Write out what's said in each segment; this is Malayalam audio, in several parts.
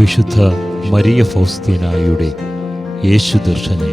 വിശുദ്ധ മരിയ ഫൗസ്തീനായുടെ യേശു ദർശനം.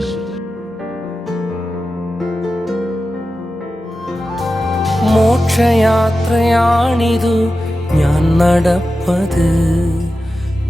മോക്ഷയാത്രയാണിതു ഞാൻ നടപ്പത്.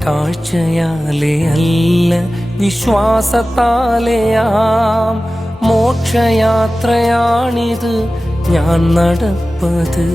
കാഴ്ചയാലേ അല്ല വിശ്വാസത്താലെയാം. മോക്ഷയാത്രയാണിത് ഞാൻ നടപ്പത്.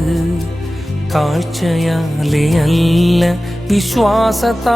കാഴ്ചയാലെ അല്ല വിശ്വാസത്താലെയാം.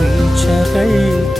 വീഴ്ചകൾ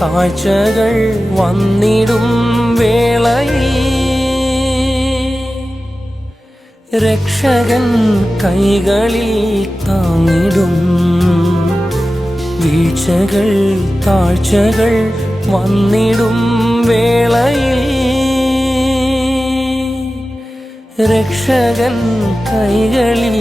താഴ്ചകൾ വന്നിടും വേളയിൽ. രക്ഷകൻ കൈകളിൽ താങ്ങിടും. വീഴ്ചകൾ താഴ്ചകൾ വന്നിടും വേളയിൽ. രക്ഷകൻ കൈകളിൽ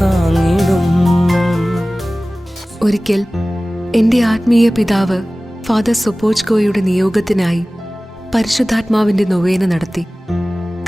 താങ്ങിടും. ഒരിക്കൽ എന്റെ ആത്മീയ പിതാവ് ഫാദർ സൊപ്പോജ്കോയുടെ നിയോഗത്തിനായി പരിശുദ്ധാത്മാവിന്റെ നൊവേന നടത്തി.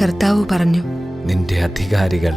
കർത്താവ് പറഞ്ഞു നിന്റെ അധികാരികൾ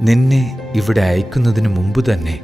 നിന്നെ ഇവിടെ അയക്കുന്നതിന് മുമ്പ് തന്നെ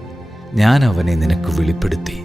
ഞാൻ അവനെ നിനക്ക് വെളിപ്പെടുത്തി.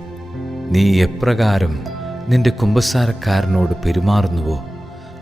നീ എപ്രകാരം നിന്റെ കുമ്പസാരക്കാരനോട് പെരുമാറുന്നുവോ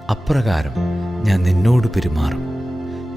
അപ്രകാരം ഞാൻ നിന്നോട് പെരുമാറും.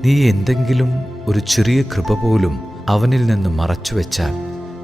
നീ എന്തെങ്കിലും ഒരു ചെറിയ കൃപ പോലും അവനിൽ നിന്ന് മറച്ചുവെച്ചാൽ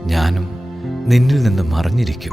ഞാനും നിന്നിൽ നിന്ന് മറഞ്ഞിരിക്കും.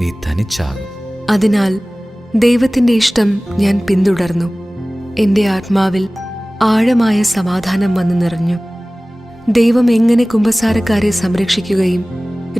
നീ തനിച്ചാകും അതിനാൽ ദൈവത്തിന്റെ ഇഷ്ടം ഞാൻ പിന്തുടർന്നു. എന്റെ ആത്മാവിൽ ആഴമായ സമാധാനം വന്നു നിറഞ്ഞു. ദൈവം എങ്ങനെ കുമ്പസാരക്കാരെ സംരക്ഷിക്കുകയും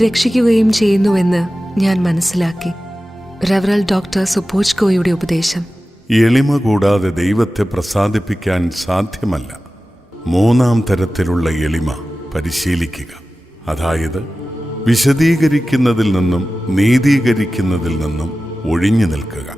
രക്ഷിക്കുകയും ചെയ്യുന്നുവെന്ന് ഞാൻ മനസ്സിലാക്കി. റവറൽ ഡോക്ടർ സുപ്പോജ്കോയുടെ ഉപദേശം. എളിമ കൂടാതെ ദൈവത്തെ പ്രസാദിപ്പിക്കാൻ സാധ്യമല്ല. മൂന്നാം തരത്തിലുള്ള എളിമ പരിശീലിക്കുക. അതായത് വിശദീകരിക്കുന്നതിൽ നിന്നും നീതീകരിക്കുന്നതിൽ നിന്നും ഒഴിഞ്ഞു നിൽക്കുക.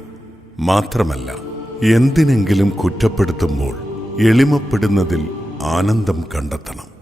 മാത്രമല്ല എന്തിനെങ്കിലും കുറ്റപ്പെടുത്തുമ്പോൾ എളിമപ്പെടുന്നതിൽ ആനന്ദം കണ്ടെത്തണം.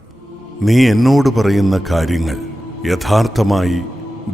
നീ എന്നോട് പറയുന്ന കാര്യങ്ങൾ യഥാർത്ഥമായി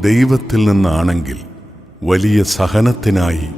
ദൈവത്തിൽ നിന്നാണെങ്കിൽ വലിയ സഹനത്തിനായി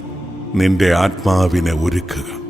നിന്റെ ആത്മാവിനെ ഒരുക്കുക.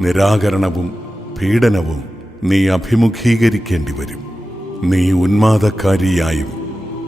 നിരാകരണവും പീഡനവും നീ അഭിമുഖീകരിക്കേണ്ടി വരും നീ ഉന്മാദക്കാരിയായും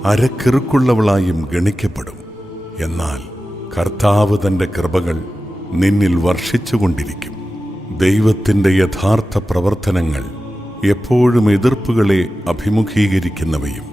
അരക്കിറുക്കുള്ളവളായും ഗണിക്കപ്പെടും. എന്നാൽ കർത്താവ് തന്റെ കൃപകൾ നിന്നിൽ വർഷിച്ചുകൊണ്ടിരിക്കും. ദൈവത്തിന്റെ യഥാർത്ഥ പ്രവർത്തനങ്ങൾ എപ്പോഴും എതിർപ്പുകളെ അഭിമുഖീകരിക്കുന്നവയും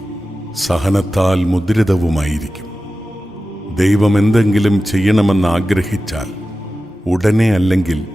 സഹനത്താൽ മുദ്രിതവുമായിരിക്കും. ദൈവം എന്തെങ്കിലും ചെയ്യണമെന്ന് ആഗ്രഹിച്ചാൽ ഉടനെ അല്ലെങ്കിൽ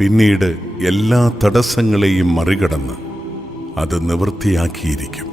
പിന്നീട് എല്ലാ തടസ്സങ്ങളെയും മറികടന്ന് അത് നിവൃത്തിയാക്കിയിരിക്കും.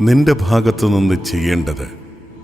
നിന്റെ ഭാഗത്തു നിന്ന് ചെയ്യേണ്ടത്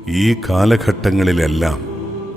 ഈ കാലഘട്ടങ്ങളിലെല്ലാം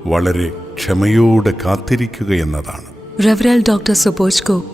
വളരെ ക്ഷമയോടെ കാത്തിരിക്കുക എന്നതാണ്. റെവറൽ ഡോക്ടർ സുബോജ്കോ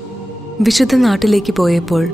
വിശുദ്ധ നാട്ടിലേക്ക് പോയപ്പോൾ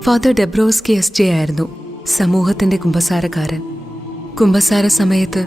ഫാദർ ഡെബ്രോസ്കി എസ് ജെ ആയിരുന്നു സമൂഹത്തിന്റെ കുംഭസാരക്കാരൻ കുംഭസാര സമയത്ത്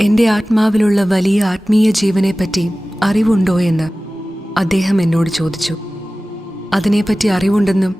എന്റെ ആത്മാവിലുള്ള വലിയ ആത്മീയ ജീവനെപ്പറ്റി അറിവുണ്ടോ? എന്ന് അദ്ദേഹം എന്നോട് ചോദിച്ചു അതിനെപ്പറ്റി അറിവുണ്ടെന്നും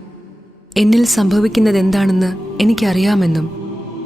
എന്നിൽ സംഭവിക്കുന്നത് എന്താണെന്ന് എനിക്കറിയാമെന്നും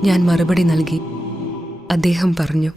ഞാൻ മറുപടി നൽകി. അദ്ദേഹം പറഞ്ഞു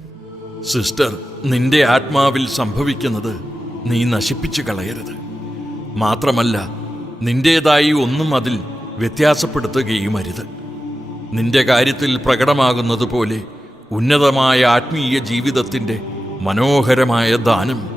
സിസ്റ്റർ നിന്റെ ആത്മാവിൽ സംഭവിക്കുന്നത് നീ നശിപ്പിച്ചു കളയരുത്. മാത്രമല്ല നിന്റേതായി ഒന്നും അതിൽ വ്യത്യാസപ്പെടുത്തുകയും അരുത് നിന്റെ കാര്യത്തിൽ പ്രകടമാകുന്നത് പോലെ ഉന്നതമായ ആത്മീയ ജീവിതത്തിന്റെ മനോഹരമായ ദാനം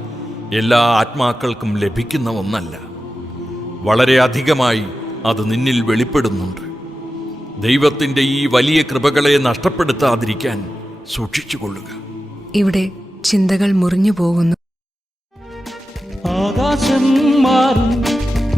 എല്ലാ ആത്മാക്കൾക്കും ലഭിക്കുന്ന ഒന്നല്ല. വളരെ അധികമായി അത് നിന്നിൽ വെളിപ്പെടുന്നുണ്ട്. ദൈവത്തിന്റെ ഈ വലിയ കൃപകളെ നഷ്ടപ്പെടുത്താതിരിക്കാൻ സൂക്ഷിച്ചുകൊള്ളുക. ഇവിടെ ചിന്തകൾ മുറിഞ്ഞു പോകുന്നു. ആകാശം മാറും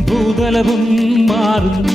ഭൂതലവും മാറും.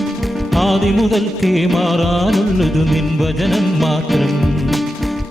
ആദ്യ മുതൽക്കേ മാറാനുള്ളത് നിൻ വചനം മാത്രം.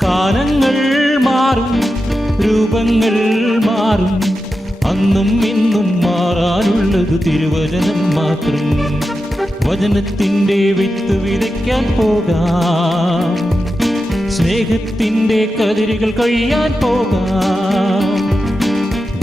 കാലങ്ങൾ മാറും രൂപങ്ങൾ മാറും. അന്നും ഇന്നും മാറാനുള്ളത് തിരുവചനം മാത്രം. വചനത്തിന്റെ വിത്ത് വിതയ്ക്കാൻ പോകാം. സ്നേഹത്തിന്റെ കതിരുകൾ കഴിയാൻ പോകാം.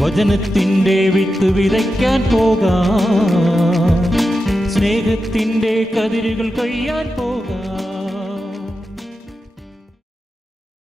വചനത്തിന്റെ വിത്ത് വിതയ്ക്കാൻ പോകാം. സ്നേഹത്തിന്റെ കതിരുകൾ കഴിയാൻ പോകാം.